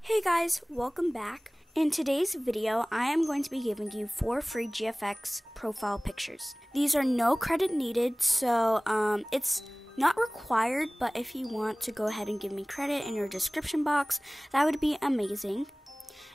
Hey guys, welcome back. In today's video, I am going to be giving you four free GFX profile pictures. These are no credit needed, so um, it's not required, but if you want to go ahead and give me credit in your description box, that would be amazing.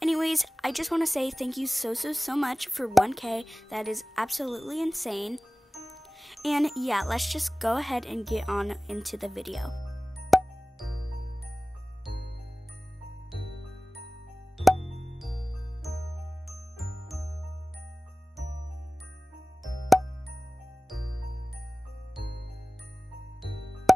Anyways, I just want to say thank you so, so, so much for 1K. That is absolutely insane. And yeah, let's just go ahead and get on into the video.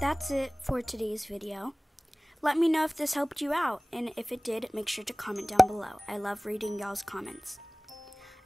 That's it for today's video. Let me know if this helped you out, and if it did, make sure to comment down below. I love reading y'all's comments.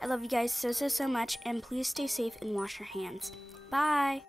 I love you guys so, so, so much, and please stay safe and wash your hands. Bye!